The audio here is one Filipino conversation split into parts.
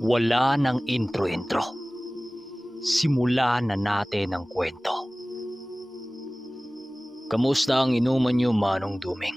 Wala ng intro-intro. Simulan na natin ang kwento. Kamusta ang inuman niyo, Manong Duming?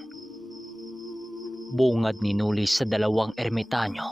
Bungad ni Nuli sa dalawang ermitanyo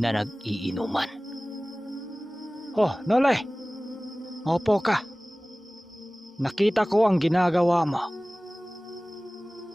na nag-iinuman. Oh, Nole. Opo ka. Nakita ko ang ginagawa mo.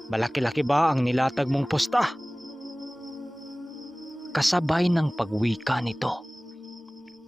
Malaki-laki ba ang nilatag mong pusta? Kasabay ng pagwika nito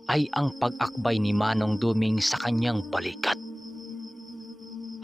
ay ang pag-akbay ni Manong Duming sa kanyang balikat.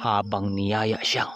Habang niyaya siyang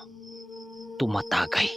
tumatagay.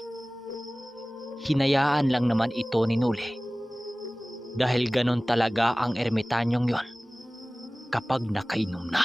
Hinayaan lang naman ito ni Nuli dahil ganon talaga ang ermitanyong yon kapag nakainom na.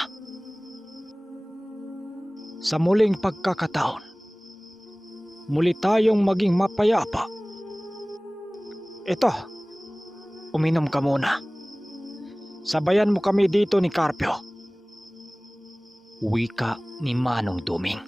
Sa muling pagkakataon, muli tayong maging mapayapa. Ito, uminom ka muna. Sabayan mo kami dito ni Carpio. Wika ni Manong Duming.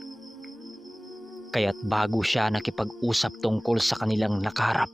Kaya't bago siya nakipag-usap tungkol sa kanilang nakaharap,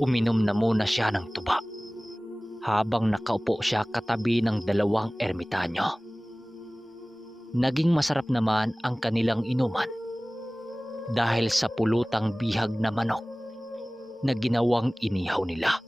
uminom na muna siya ng tuba habang nakaupo siya katabi ng dalawang ermitanyo. Naging masarap naman ang kanilang inuman dahil sa pulutang bihag na manok na ginawang inihaw nila.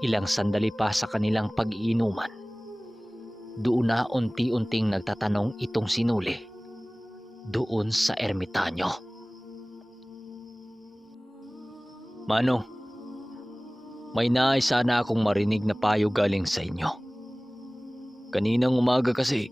Ilang sandali pa sa kanilang pag-iinuman, doon na unti-unting nagtatanong itong sinuli doon sa ermitanyo. Manong, may nais sana akong marinig na payo galing sa inyo. Kaninang umaga kasi,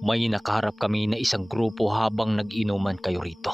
may nakaharap kami na isang grupo habang nag-inuman kayo rito.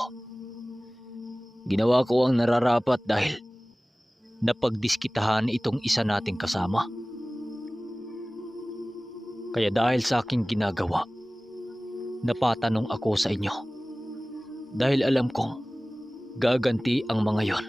Ginawa ko ang nararapat dahil napagdiskitahan itong isa nating kasama. Kaya dahil sa aking ginagawa, napatanong ako sa inyo. Dahil alam kong gaganti ang mga yon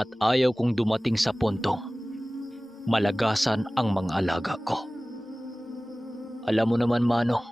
at ayaw kong dumating sa puntong malagasan ang mga alaga ko. Alam mo naman Manong,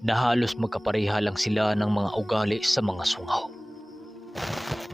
na halos magkapareha lang sila ng mga ugali sa mga sungaw.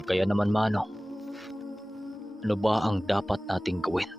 Kaya naman Manong, ano ba ang dapat nating gawin?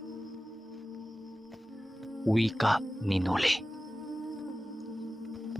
Wika ni Nuli.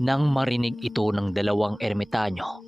Nang marinig ito ng dalawang ermitanyo,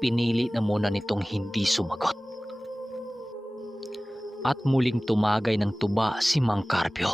pinili na muna nitong hindi sumagot. At muling tumagay ng tuba si Mang Carpio.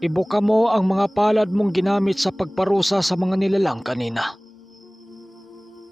Ibuka mo ang mga palad mong ginamit sa pagparusa sa mga nilalang kanina.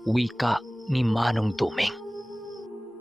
Wika ni Manong Duming.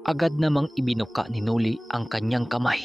Agad namang ibinuka ni Nuli ang kanyang kamay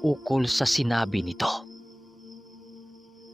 ukol sa sinabi nito.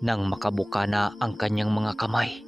Nang makabuka na ang kanyang mga kamay,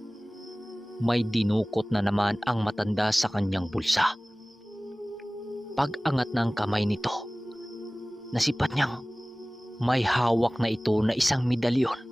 may dinukot na naman ang matanda sa kanyang bulsa. Pag-angat ng kamay nito, nasipat niyang may hawak na ito na isang medalyon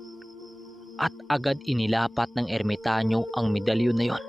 at agad inilapat ng ermitanyo ang medalyon na yon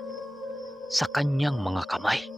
sa kanyang mga kamay.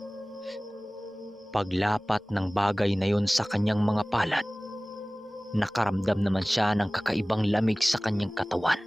Paglapat ng bagay na yon sa kanyang mga palad, nakaramdam naman siya ng kakaibang lamig sa kanyang katawan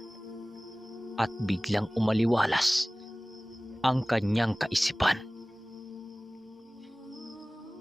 at biglang umaliwalas ang kanyang kaisipan.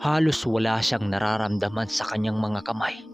Halos wala siyang nararamdaman sa kanyang mga kamay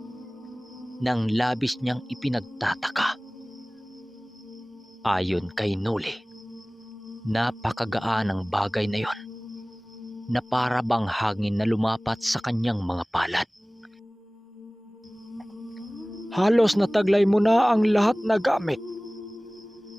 nang labis niyang ipinagtataka. Ayon kay Nuli, napakagaan ang bagay na yon na para bang hangin na lumapat sa kanyang mga palad. Halos nataglay mo na ang lahat na gamit.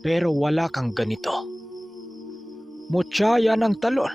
Pero wala kang ganito. Mutsaya ng talon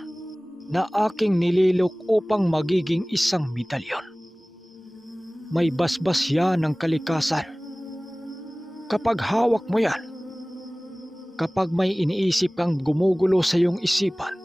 na aking nililok upang magiging isang medalyon. May basbas yan ng kalikasan. Kapag hawak mo yan, kapag may iniisip kang gumugulo sa iyong isipan,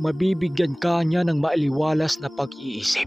mabibigyan ka niya ng maaliwalas na pag-iisip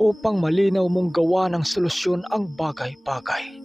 upang malinaw mong gawa ng solusyon ang bagay-bagay.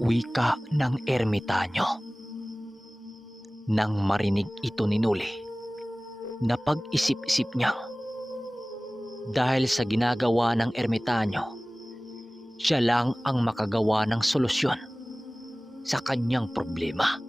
Wika ng ermitanyo. Nang marinig ito ni Nuli, napag-isip-isip niyang dahil sa ginagawa ng ermitanyo, siya lang ang makagawa ng solusyon sa kanyang problema.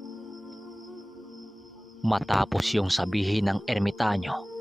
Matapos yung sabihin ng ermitanyo,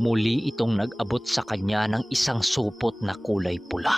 Muli itong nag-abot sa kanya ng isang supot na kulay pula.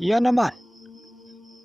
Yan naman.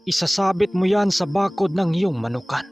Isasabit mo yan sa bakod ng iyong manukan.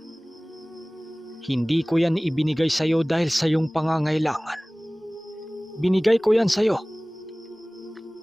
Hindi ko yan ibinigay sa iyo dahil sa iyong pangangailangan. Binigay ko yan sa iyo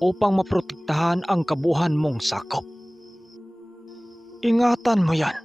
upang maprotektahan ang kabuhan mong sakop. Ingatan mo yan.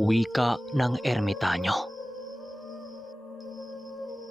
Wika ng ermitanyo.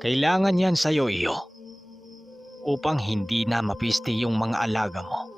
Kailangan yan sa iyo upang hindi na mapiste yung mga alaga mo.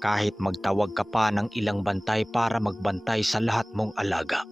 Kahit magtawag ka pa ng ilang bantay para magbantay sa lahat mong alaga,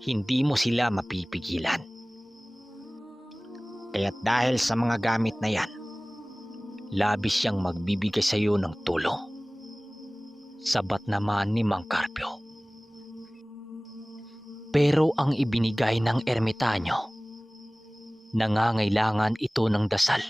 hindi mo sila mapipigilan. Kaya't dahil sa mga gamit na yan, labis siyang magbibigay sa iyo ng tulong. Sabat naman ni Mang Carpio. Pero ang ibinigay ng ermitanyo, nangangailangan ito ng dasal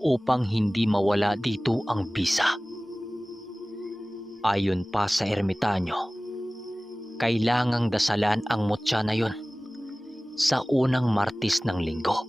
upang hindi mawala dito ang bisa. Ayon pa sa ermitanyo, kailangang dasalan ang mutya na yun sa unang martis ng linggo.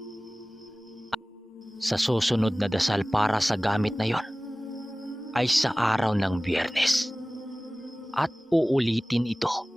Sa susunod na dasal para sa gamit na yon ay sa araw ng biyernes at uulitin ito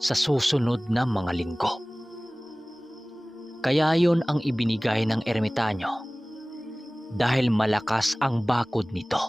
sa susunod na mga linggo. Kaya yon ang ibinigay ng ermitanyo dahil malakas ang bakod nito.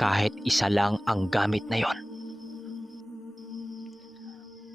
Kahit isa lang ang gamit na yon.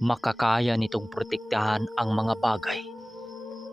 Makakaya nitong protektahan ang mga bagay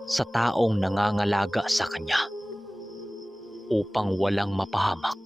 sa taong nangangalaga sa kanya upang walang mapahamak.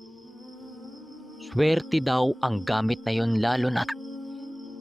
Swerte daw ang gamit na yon lalo na't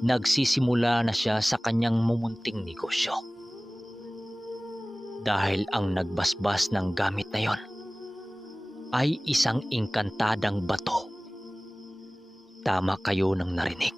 nagsisimula na siya sa kanyang mumunting negosyo. Dahil ang nagbasbas ng gamit na yon ay isang inkantadang bato. Tama kayo ng narinig.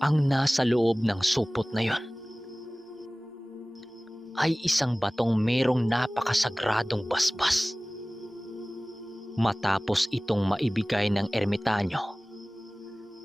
Ang nasa loob ng supot na yon ay isang batong merong napakasagradong basbas. Matapos itong maibigay ng ermitanyo,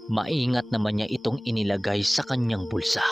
maingat naman niya itong inilagay sa kanyang bulsa.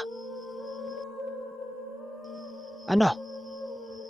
Ano?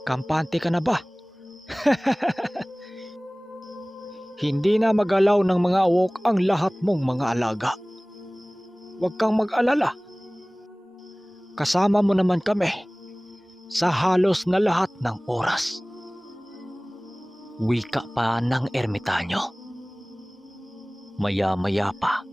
Kampante ka na ba? Hindi na magalaw ng mga awok ang lahat mong mga alaga. Huwag kang mag-alala. Kasama mo naman kami sa halos na lahat ng oras. Wika pa ng ermitanyo. Maya-maya pa,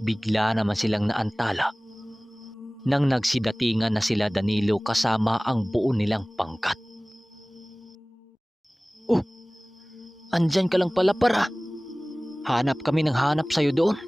bigla naman silang naantala nang nagsidatingan na sila Danilo kasama ang buo nilang pangkat. Oh, andyan ka lang pala para. Hanap kami ng hanap sa'yo doon.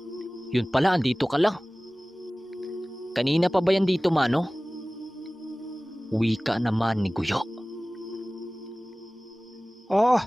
Yun pala, andito ka lang. Kanina pa ba yan dito, Mano? Wika naman ni Guyo. Oo.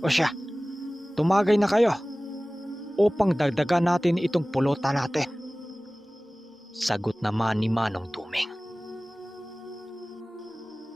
O siya, tumagay na kayo upang dagdagan natin itong pulutan natin. Sagot naman ni Manong Duming.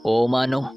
Oo Manong,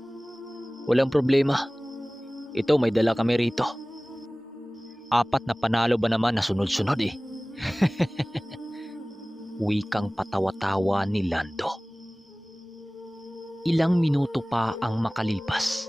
walang problema. Ito may dala kami rito. Apat na panalo ba naman na sunod-sunod eh. Wikang patawa-tawa ni Lando. Ilang minuto pa ang makalipas.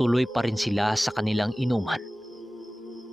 Tuloy pa rin sila sa kanilang inuman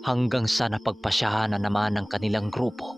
hanggang sa napagpasyahan na naman ng kanilang grupo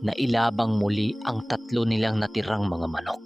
na ilabang muli ang tatlo nilang natirang mga manok.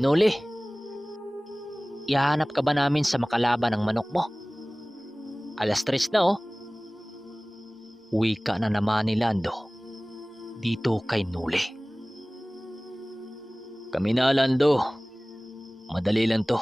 Noli, ihanap ka ba namin sa makalaban ng manok mo? Alas tres na oh. Wika na naman ni Lando dito kay Noli. Kami na Lando, madali lang to.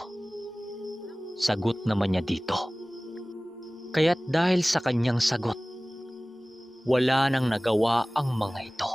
Sagot naman niya dito. Kaya't dahil sa kanyang sagot, wala nang nagawa ang mga ito.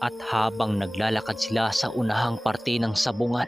At habang naglalakad sila sa unahang parte ng sabungan,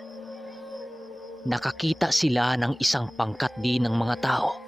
nakakita sila ng isang pangkat din ng mga tao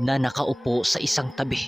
na nakaupo sa isang tabi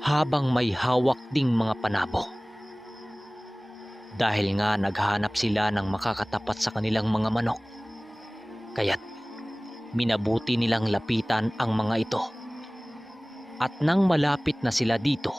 habang may hawak ding mga panabong. Dahil nga naghanap sila ng makakatapat sa kanilang mga manok, kaya't minabuti nilang lapitan ang mga ito. At nang malapit na sila dito,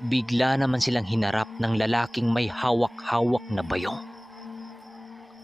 bigla naman silang hinarap ng lalaking may hawak-hawak na bayong.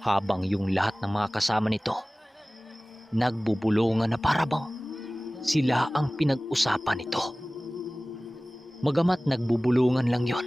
Habang yung lahat ng mga kasama nito, nagbubulungan na parabang sila ang pinag-usapan nito. Magamat nagbubulungan lang yon,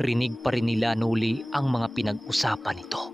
rinig pa rin nila nuli ang mga pinag-usapan nito.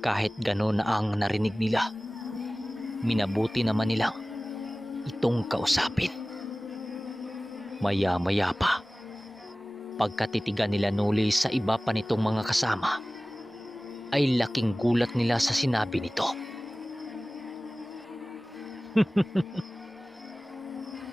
Kahit gano'n na ang narinig nila, minabuti naman nilang itong kausapin. Maya-maya pa, pagkatitigan nila nuli sa iba pa nitong mga kasama, ay laking gulat nila sa sinabi nito.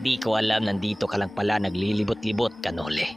Di ko alam nandito ka lang pala naglilibot-libot, Kanole.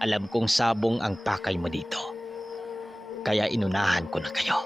Alam kong sabong ang pakay mo dito. Kaya inunahan ko na kayo.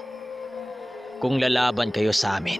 Kung lalaban kayo sa amin,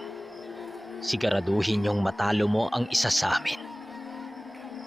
siguraduhin yung matalo mo ang isa sa amin.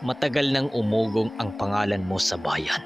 Matagal nang umugong ang pangalan mo sa bayan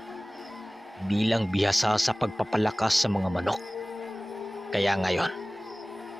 bilang bihasa sa pagpapalakas sa mga manok. Kaya ngayon,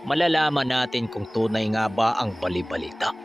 malalaman natin kung tunay nga ba ang balibalita.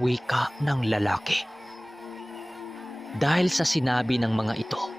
Wika ng lalaki. Dahil sa sinabi ng mga ito,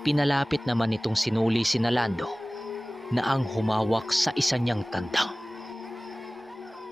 pinalapit naman itong sinuli si Nalando na ang humawak sa isa niyang tandang.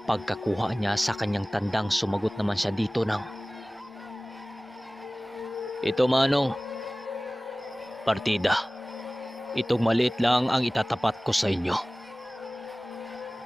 Pagkakuha niya sa kanyang tandang sumagot naman siya dito ng Ito manong, partida. Itong maliit lang ang itatapat ko sa inyo.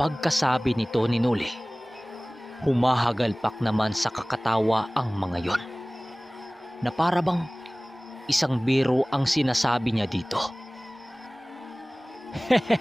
Pagkasabi nito ni Nuli, humahagalpak naman sa kakatawa ang mga yon. Na para bang isang biro ang sinasabi niya dito.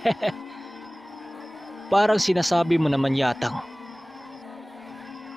Parang sinasabi mo naman yatang,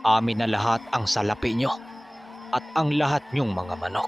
amin na lahat ang salapi nyo at ang lahat nyong mga manok.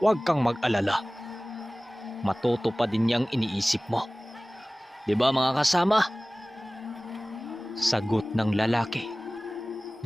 Huwag kang mag-alala. Matutupad din niyang iniisip mo. Di ba mga kasama? Sagot ng lalaki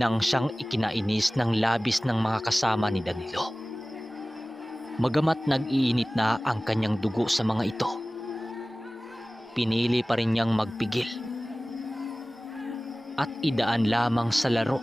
nang siyang ikinainis ng labis ng mga kasama ni Danilo. Magamat nag-iinit na ang kanyang dugo sa mga ito, pinili pa rin niyang magpigil at idaan lamang sa laro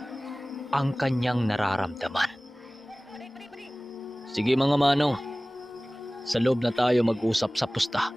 ang kanyang nararamdaman. Sige mga manong, sa loob na tayo mag-usap sa pusta.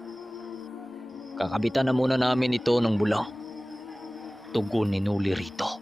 Kakabitan na muna namin ito ng bulang. Tugon ni Nuli rito.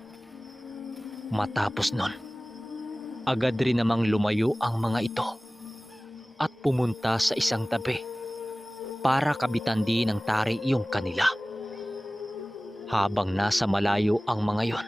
Matapos nun, agad rin namang lumayo ang mga ito at pumunta sa isang tabi para kabitan din ng tari yung kanila. Habang nasa malayo ang mga yon,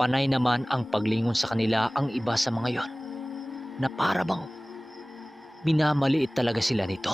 panay naman ang paglingon sa kanila ang iba sa mga yon na para bang minamaliit talaga sila nito.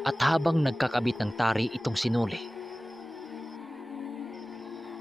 At habang nagkakabit ng tari itong sinuli,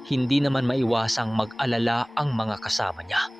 hindi naman maiwasang mag-alala ang mga kasama niya.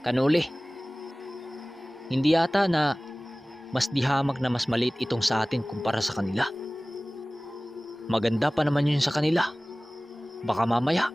Kanuli, hindi yata na mas dihamag na mas maliit itong sa atin kumpara sa kanila. Maganda pa naman yun sa kanila. Baka mamaya,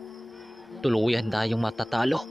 tuluyan tayong matatalo.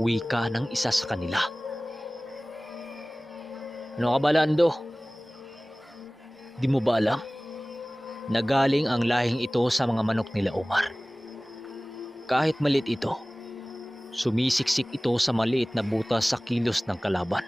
Wika ng isa sa kanila. Ano ka ba, Lando? Di mo ba alam? Nagaling ang lahing ito sa mga manok nila Omar. Kahit maliit ito, sumisiksik ito sa maliit na butas sa kilos ng kalaban.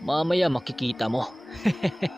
Mamaya makikita mo.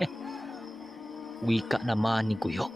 Wika naman ni Kuyo.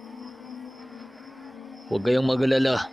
Huwag kayong magalala.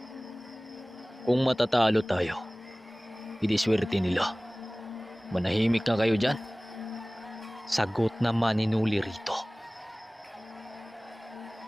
Kung matatalo tayo, idiswerte nila. Manahimik na kayo dyan. Sagot naman ni Nuli rito.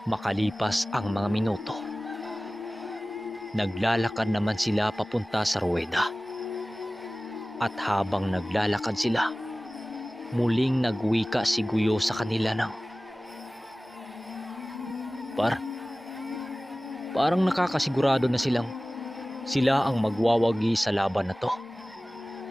Makalipas ang mga minuto, naglalakad naman sila papunta sa ruweda. At habang naglalakad sila, muling nagwika si Guyo sa kanila ng Par, parang nakakasigurado na silang sila ang magwawagi sa laban na to.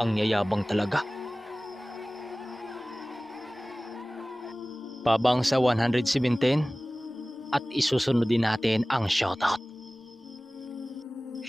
Ang yayabang talaga. Pabang sa 117 at isusunod din natin ang shoutout.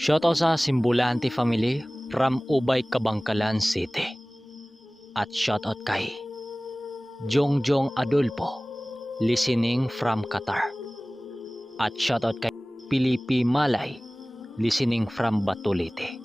Shoutout sa Simbulante Family from Ubay, Kabangkalan City. At shoutout kay Jongjong Adolfo listening from Qatar. At shoutout kay Pilipi Malay, listening from Batulite.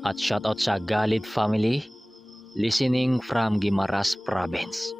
At shoutout sa Galid family, listening from Guimaras Province.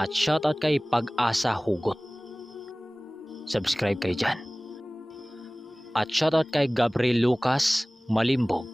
At shoutout kay Pag-asa Hugot. Subscribe kayo dyan. At shoutout kay Gabriel Lucas Malimbog.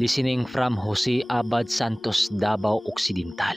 Listening from Jose Abad Santos Davao Occidental.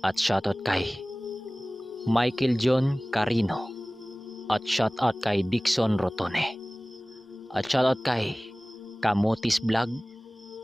At shoutout kay Michael John Carino. At shoutout kay Dixon Rotone. At shoutout kay Kamutis Vlog.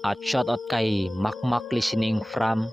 At shoutout kay Makmak Listening from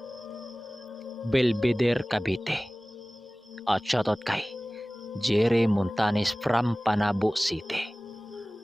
Belvedere Cavite. At shoutout kay Jerry Montanes from Panabo City.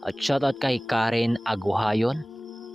At shoutout kay Karen Aguhayon.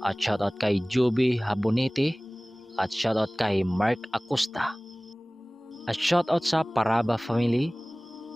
At shoutout kay Juby Habonete. At shoutout kay Mark Acosta. At shoutout sa Paraba family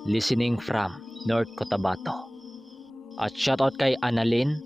listening from North Cotabato. At shoutout kay Annalyn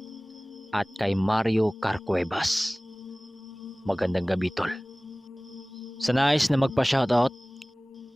at kay Mario Carcuevas. Magandang gabi tol. Sa nais na magpa-shoutout,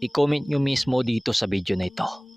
i-comment nyo mismo dito sa video na ito.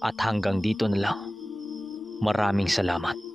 At hanggang dito na lang. Maraming salamat.